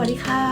วัสดีค่ะ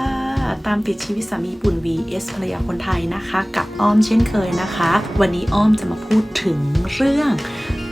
ตามติดชีวิตสามีญี่ปุ่น vs ภรรยาคนไทยนะคะ กับอ้อมเช่นเคยนะคะ วันนี้อ้อมจะมาพูดถึงเรื่อง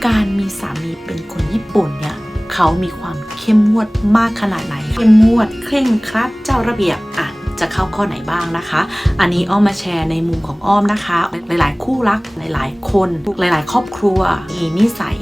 การมีสามีเป็นคนญี่ปุ่นเนี่ยเขามีความเข้มงวดมากขนาดไหน เข้มงวดเคร่งครัดเจ้าระเบียบอะจะเข้าข้อไหนบ้างนะคะ อันนี้อ้อมมาแชร์ในมุมของอ้อมนะคะ หลาย ๆ คู่รักหลาย ๆ คนหลาย ๆ ครอบครัวมีนิสัย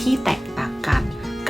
ที่แตก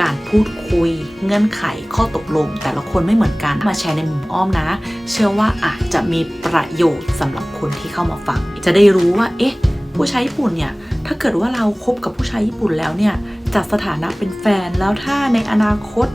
การพูดคุย เงื่อนไขข้อตกลง แต่ละคนไม่เหมือนกันมาแชร์ในมุมอ้อมนะ เชื่อว่าอาจจะมีประโยชน์สำหรับคนที่เข้ามาฟัง จะได้รู้ว่า เอ๊ะ ผู้ชายญี่ปุ่นเนี่ย ถ้าเกิดว่าเราคบกับผู้ชายญี่ปุ่นแล้วเนี่ยจากสถานะเป็นแฟนแล้วถ้าในอนาคต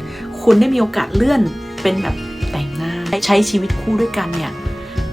คุณได้มีโอกาสเลื่อนเป็นแบบแต่งงานใช้ชีวิตคู่ด้วยกันเนี่ย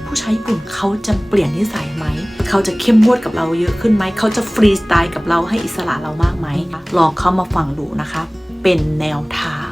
ผู้ชายญี่ปุ่นเขาจะเปลี่ยนนิสัยไหม เขาจะเข้มงวดกับเราเยอะขึ้นไหม เขาจะฟรีสไตล์กับเราให้อิสระเรามากไหม ลองเข้ามาฟังดูนะคะ เป็นแนวทาง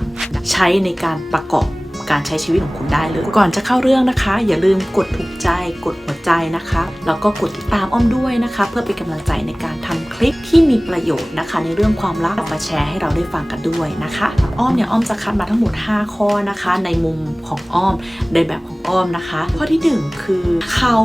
ใช้ในการประกอบการใช้ชีวิตของคุณได้เลย ก่อนจะเข้าเรื่องนะคะ อย่าลืมกดถูกใจกดหัวใจนะคะ แล้วก็กดติดตามอ้อมด้วยนะคะ เพื่อเป็นกำลังใจในการทำคลิปที่มีประโยชน์นะคะ ในเรื่องความรักมาแชร์ให้เราได้ฟังกันด้วยนะคะ อ้อมเนี่ยอ้อมจะคัดมาทั้งหมด 5 ข้อนะคะ ในมุมของอ้อมในแบบของอ้อมนะคะ ข้อที่ 1 คือเขา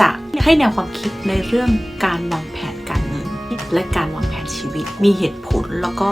จะให้แนวความคิดในเรื่องการวางแผนการเงิน และการวางแผนชีวิต มีเหตุผลแล้วก็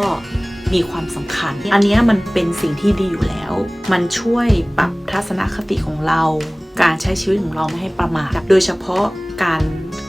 มีความสำคัญ อันนี้มันเป็นสิ่งที่ดีอยู่แล้ว มันช่วยปรับทัศนคติของเรา การใช้ชีวิตของเราไม่ให้ประมาท โดยเฉพาะการ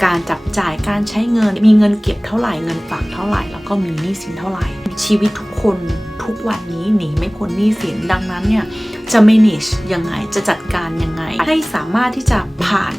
การจับจ่ายการใช้เงิน มีเงินเก็บเท่าไหร่เงินฝากเท่าไหร่ แล้วก็มีหนี้สินเท่าไหร่ ชีวิตทุกคนทุกวันนี้หนีไม่พ้นหนี้สินดังนั้นเนี่ยจะ manage ยังไงจะจัดการยังไง ให้สามารถที่จะผ่าน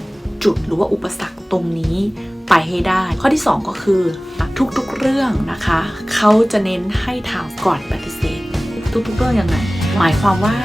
จุดหรือว่าอุปสรรคตรงนี้ ไปให้ได้ ข้อที่ 2 ก็คือทุกๆเรื่องนะคะ เขาจะเน้นให้ถามก่อนปฏิเสธ ทุกๆเรื่องยังไง หมายความว่า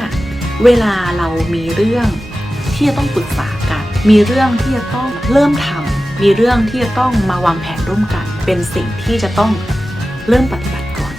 เวลาเรามีเรื่องที่จะต้องปรึกษากัน มีเรื่องที่จะต้องเริ่มทำมีเรื่องที่จะต้องมาวางแผนร่วมกัน เป็นสิ่งที่จะต้องเริ่มปฏิบัติก่อน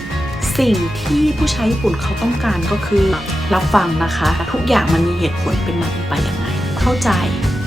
สิ่งที่ผู้ใช้ญี่ปุ่นเขาต้องการก็คือรับฟังนะคะ ทุกอย่างมันมีเหตุผลเป็นมาเป็นไปยังไง เข้าใจ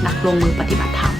นักลงมือปฏิบัติธรรม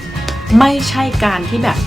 ไม่ใช่การที่แบบ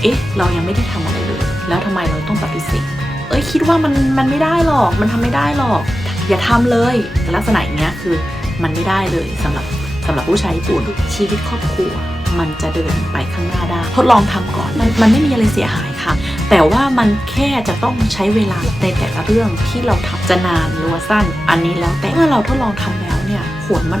เอ๊ะ เรายังไม่ได้ทำอะไรเลย แล้วทำไมเราต้องปฏิเสธ เอ้ยคิดว่ามันมันไม่ได้หรอก มันทำไม่ได้หรอก อย่าทำเลยลักษณะอย่างเงี้ยคือมันไม่ได้เลยสำหรับสำหรับผู้ใช้ญี่ปุ่นชีวิตครอบครัว มันจะเดินไปข้างหน้าได้ ทดลองทำก่อนมันมันไม่มีอะไรเสียหายค่ะ แต่ว่ามันแค่จะต้องใช้เวลาในแต่ละเรื่องที่เราทำจะนานหรือว่าสั้น อันนี้แล้วแต่เมื่อเราทดลองทำแล้วเนี่ยผลมัน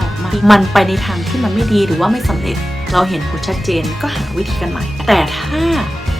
ออกมา มันไปในทางที่มันไม่ดีหรือว่าไม่สำเร็จ เราเห็นผลชัดเจนก็หาวิธีกันใหม่ แต่ถ้า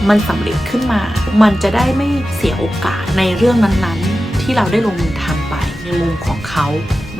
มันสำเร็จขึ้นมา มันจะได้ไม่เสียโอกาสในเรื่องนั้นๆ ที่เราได้ลงมือทำไปในมุมของเขา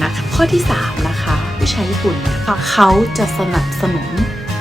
นะคะข้อที่ 3 นะคะผู้ใช้ญี่ปุ่นเนี่ยเขาจะสนับสนุน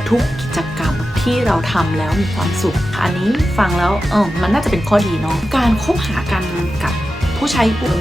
ทุกกิจกรรมที่เราทำแล้วมีความสุข อันนี้ฟังแล้วเออมันน่าจะเป็นข้อดีเนาะการคบหากันกับผู้ใช้ญี่ปุ่น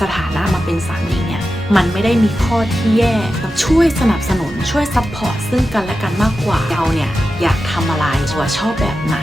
สถานะมาเป็นสามีเนี่ย มันไม่ได้มีข้อที่แย่ช่วยสนับสนุนช่วยซัพพอร์ตซึ่งกันและกันมากกว่าเราเนี่ยอยากทำอะไรว่าชอบแบบไหน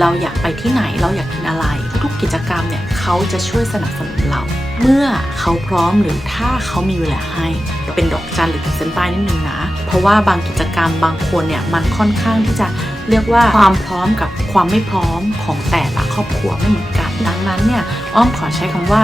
เราอยากไปที่ไหนเราอยากกินอะไร ทุกๆกิจกรรมเนี่ยเขาจะช่วยสนับสนุนเรา เมื่อเขาพร้อมหรือถ้าเขามีเวลาให้เป็นดอกจันหรือขีดเส้นใต้นิดนึงนะ เพราะว่าบางกิจกรรมบางคนเนี่ยมันค่อนข้างที่จะเรียกว่าความพร้อมกับความไม่พร้อมของแต่ละครอบครัวไม่เหมือนกัน ดังนั้นเนี่ยอ้อมขอใช้คำว่า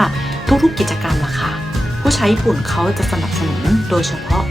ทุกๆ กิจกรรมล่ะค่ะ ผู้ใช้ญี่ปุ่นเขาจะสนับสนุนโดยเฉพาะ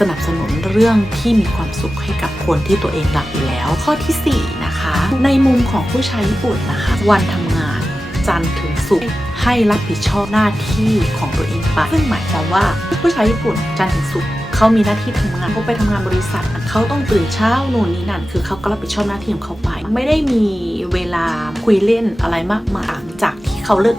สนับสนุนเรื่องที่มีความสุขให้กับคนที่ตัวเองรักอยู่แล้ว ข้อทีสี่4 นะคะ ในมุมของผู้ใช้ญี่ปุ่นนะคะ วันทำงานจันทร์ถึงศุกร์ให้รับผิดชอบหน้าที่ของตัวเองไปซึ่งหมายความว่าผู้ใช้ญี่ปุ่นจันทร์ถึงศุกร์เขามีหน้าที่ทำงานเขาไปทำงานบริษัทเขาต้องตื่นเช้านู่นนี่นั่น คือเขาก็รับผิดชอบหน้าที่ของเขาไป ไม่ได้มีเวลาคุยเล่นอะไรมากมายจากที่เขาเลิก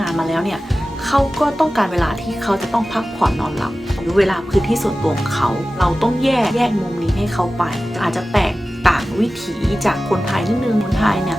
งานมาแล้วเนี่ย เขาก็ต้องการเวลาที่เขาจะต้องพักผ่อนนอนหลับหรือเวลาพื้นที่ส่วนตัวของเขา เราต้องแยกแยกมุมนี้ให้เขาไป อาจจะแตกต่างวิถีจากคนไทยนิดนึงคนไทยเนี่ย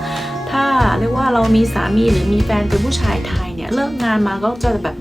ถ้าเรียกว่าเรามีสามีหรือมีแฟนเป็นผู้ชายไทยเนี่ยเลิกงานมาก็จะแบบ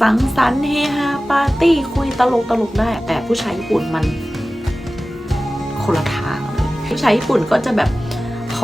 สังสรรค์เฮฮาปาร์ตี้คุยตลกตลกได้ แต่ผู้ชายญี่ปุ่นมันคนละทางเลยผู้ชายญี่ปุ่นก็จะแบบ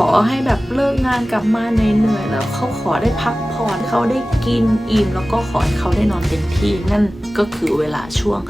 อให้แบบเลิกงานกลับมาเหนื่อยๆแล้วเขาขอได้พักผ่อนเขาได้กินอิ่มแล้วก็ขอให้เขาได้นอนเต็มที่นั่นก็คือเวลาช่วง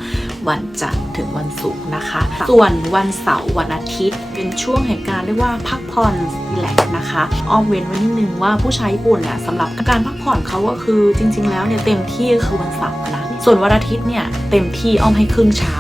วันจันทร์ถึงวันศุกร์นะคะ ส่วนวันเสาร์วันอาทิตย์ เป็นช่วงแห่งการเรียกว่าพักผ่อนรีแลกนะคะอ้อมเว้นไว้นิดนึงว่าผู้ชายญี่ปุ่นเนี่ยสำหรับการพักผ่อนเขาก็คือจริง ๆ แล้วเนี่ยเต็มที่คือวันเสาร์นะส่วนวันอาทิตย์เนี่ยเต็มที่อ้อมให้ครึ่งเช้า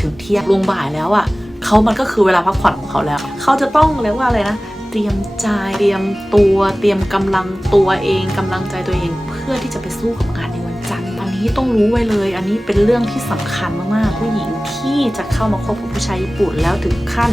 ถึงเที่ยงลงบ่ายแล้วอะ่ะเขามันก็คือเวลาพักผ่อนของเขาแล้ว เขาจะต้องเรียกว่าอะไรนะ เตรียมใจเตรียมตัว เตรียมกำลังตัวเองกำลังใจตัวเอง เพื่อที่จะไปสู้กับงานในวันจันทร์อันนี้ต้องรู้ไว้เลย อันนี้เป็นเรื่องที่สำคัญมากๆผู้หญิงที่จะเข้ามาคบกับผู้ชายญี่ปุ่นแล้วถึงขั้น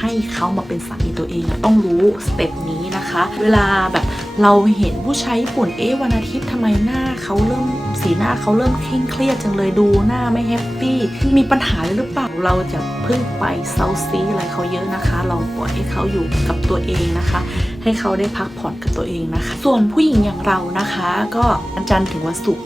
ให้เขามาเป็นสามีตัวเองต้องรู้สเต็ปนี้นะคะ เวลาแบบเราเห็นผู้ชายญี่ปุ่นเอ๊ะวันอาทิตย์ทำไมหน้าเขาเริ่มสีหน้าเขาเริ่มเคร่งเครียดจังเลยดูหน้าไม่แฮปปี้มีปัญหาเลยหรือเปล่าเราจะเพิ่งไปเซาซีอะไรเขาเยอะนะคะ เราปล่อยให้เขาอยู่กับตัวเองนะคะ ให้เขาได้พักผ่อนกับตัวเองนะคะ ส่วนผู้หญิงอย่างเรานะคะ ก็วันจันทร์ถึงวันศุกร์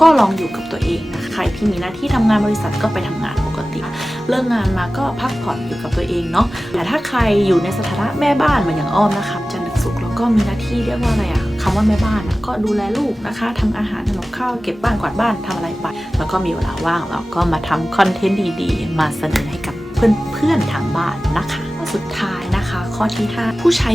ก็ลองอยู่กับตัวเองนะคะใครที่มีหน้าที่ทำงานบริษัทก็ไปทำงาน ปกติเลิกงานมาก็พักผ่อนอยู่กับตัวเองเนาะแต่ถ้าใครอยู่ในสถานะแม่บ้านเหมือนอย่างอ้อมนะคะจันทร์ถึงศุกแล้วก็มีหน้าที่เรียกว่าอะไรอะคำว่าแม่บ้านก็ดูแลลูกนะคะทำอาหารทำกับข้าวเก็บบ้านกวาดบ้านทำอะไรไป แล้วก็มีเวลาว่างเราก็มาทำคอนเทนต์ดีๆ มาเสนอให้กับเพื่อนๆทางบ้านนะคะสุดท้ายนะคะ ข้อที่ 5 ผู้ใช้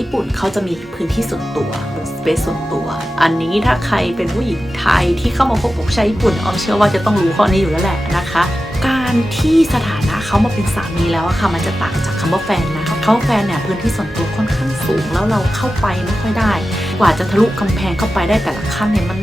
ญี่ปุ่นเขาจะมีพื้นที่ส่วนตัวสเปซส่วนตัว อันนี้ถ้าใครเป็นผู้หญิงไทยที่เข้ามาคบกับผู้ชายญี่ปุ่นออมเชื่อว่าจะต้องรู้ข้อนี้อยู่แล้วแหละนะคะ การที่สถานะเขามาเป็นสามีแล้วอะค่ะ มันจะต่างจากคำว่าแฟนนะเขาแฟนเนี่ยพื้นที่ส่วนตัวค่อนข้างสูง แล้วเราเข้าไปไม่ค่อยได้ กว่าจะทะลุกำแพงเข้าไปได้แต่ละขั้นเนี่ยมัน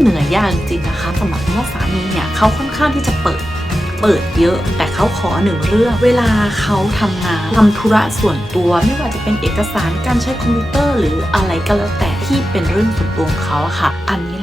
เหนื่อยยากจริงนะคะสำหรับคำว่าสามีเนี่ยเขาค่อนข้างที่จะเปิดเปิดเยอะแต่เขาขอหนึ่งเรื่อง เวลาเขาทำงานทำธุระส่วนตัว ไม่ว่าจะเป็นเอกสารการใช้คอมพิวเตอร์หรืออะไรก็แล้วแต่ที่เป็นเรื่องส่วนตัวของเขาอะค่ะ อันนี้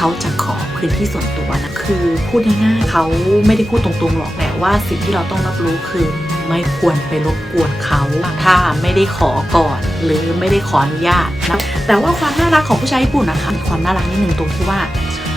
เขาจะขอพื้นที่ส่วนตัวนะคือพูดง่ายๆเขาไม่ได้พูดตรงๆหรอกแต่ว่าสิ่งที่เราต้องรับรู้คือไม่ควรไปรบกวนเขาถ้าไม่ได้ขอก่อน หรือไม่ได้ขออนุญาตนะแต่ว่าความน่ารักของผู้ชายญี่ปุ่นนะคะมีความน่ารักนิดหนึ่งตรงที่ว่า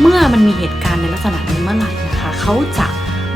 เมื่อมันมีเหตุการณ์ในลักษณะนี้เมื่อไหร่นะคะเขาจะ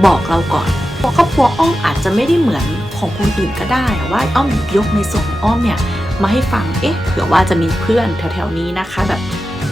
บอกเราก่อนครอบครัวอ้อมอาจจะไม่ได้เหมือนของคนอื่นก็ได้ว่าอ้อมหยิบยกในส่วนของอ้อมเนี่ยมาให้ฟังเอ๊ะเผื่อว่าจะมีเพื่อนแถวๆนี้นะคะแบบ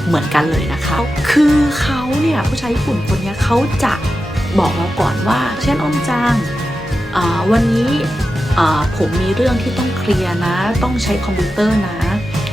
เหมือนกันเลยนะคะ คือเขาเนี่ยผู้ชายญี่ปุ่นคนนี้เขาจะบอกเราก่อนว่า เช่นอ้อมจังวันนี้ผมมีเรื่องที่ต้องเคลียร์นะ ต้องใช้คอมพิวเตอร์นะ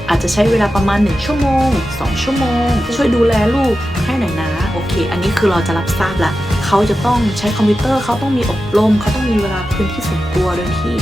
อาจจะใช้เวลาประมาณ 1 ชั่วโมง 2 ชั่วโมง ช่วยดูแลลูกให้หน่อยนะ โอเค อันนี้คือเราจะรับทราบละเขาจะต้องใช้คอมพิวเตอร์เขาต้องมีอบรมเขาต้องมีเวลาพื้นที่ส่วนตัวโดยที่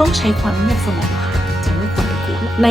ต้องใช้ความเงียบสงบค่ะจะไม่ควรไปกวนใน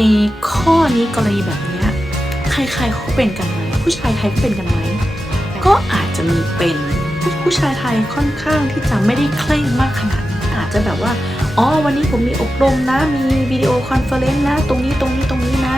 ข้อนี้กรณีแบบนี้ ใครๆเขาเป็นกันไหมผู้ชายไทยเป็นกันไหมก็อาจจะมีเป็นผู้ชายไทยค่อนข้างที่จะไม่ได้เคร่งมากขนาดนี้อาจจะแบบว่าอ๋อวันนี้ผมมีอบรมนะมีวิดีโอคอนเฟอเรนซ์นะ ตรงนี้ตรงนี้ตรงนี้นะ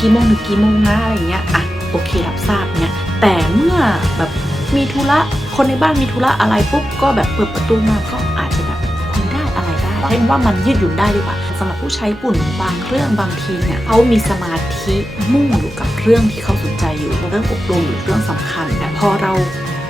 กี่โมงถึงกี่โมงนะอะไรอย่างเงี้ยอะโอเครับทราบเนี่ยแต่เมื่อแบบมีธุระคนในบ้านมีธุระอะไรปุ๊บก็แบบเปิดประตูมาก็อาจ ไรได้เห็นว่ามันยืดหยุ่นได้ดีกว่าสำหรับผู้ใช้ปุ่นบางเรื่องบางทีเนี่ยเขามีสมาธิมุ่งอยู่กับเรื่องที่เขาสนใจอยู่เรื่องอบรมหรือเรื่องสำคัญ แต่พอเรา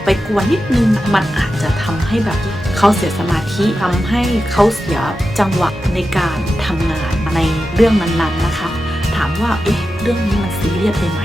ไปกวนนิดนึงมันอาจจะทำให้แบบเขาเสียสมาธิทำให้เขาเสียจังหวะในการทำงานในเรื่องนั้นๆนะคะ ถามว่าเอ๊ะเรื่องนี้มันซีเรียสไปไหม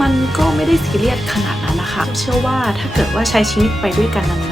มันก็ไม่ได้ซีเรียสขนาดนั้นนะคะ เชื่อว่าถ้าเกิดว่าใช้ชีวิตไปด้วยกันนาน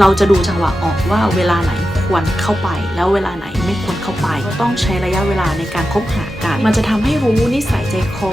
เราจะดูจังหวะออกว่าเวลาไหนควรเข้าไป แล้วเวลาไหนไม่ควรเข้าไปก็ต้องใช้ระยะเวลาในการคบหากัน มันจะทำให้รู้นิสัยใจคอ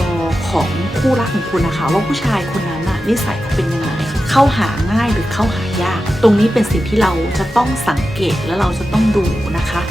ของคู่รักของคุณนะคะ ว่าผู้ชายคนนั้นน่ะนิสัยเขาเป็นยังไงเข้าหาง่ายหรือเข้าหายาก ตรงนี้เป็นสิ่งที่เราจะต้องสังเกตและเราจะต้องดูนะคะ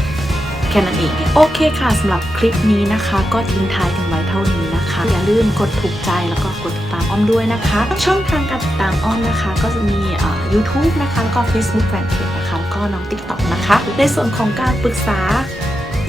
แค่นั้นเอง โอเคค่ะสำหรับคลิปนี้นะคะ ก็ทิ้งท้ายกันไว้เท่านี้นะคะ อย่าลืมกดถูกใจแล้วก็กดติดตามอ้อมด้วยนะคะ ช่องทางการติดตามอ้อมนะคะ ก็จะมีอ่า YouTube นะคะแล้วก็ Facebook Fanpage นะคะแล้วก็น้อง TikTok นะคะ ในส่วนของการปรึกษา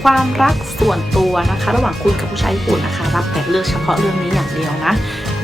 ความรักส่วนตัวนะคะ ระหว่างคุณกับผู้ชายญี่ปุ่นนะคะ รับแต่เลือกเฉพาะเรื่องนี้อย่างเดียวนะ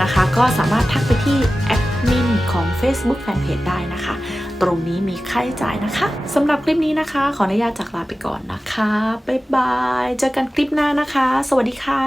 นะคะ ก็สามารถทักไปที่แอด มินของ Facebook Fanpage ได้นะคะ ตรงนี้มีค่าใช้จ่ายนะคะสำหรับคลิปนี้นะคะ ขออนุญาตจากลาไปก่อนนะคะ บ๊ายบาย เจอกันคลิปหน้านะคะ สวัสดีค่ะ